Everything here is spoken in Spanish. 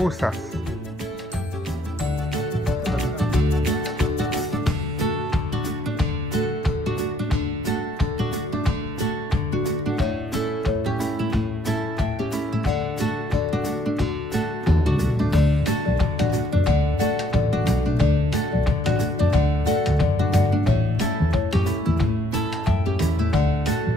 ¡Gusta!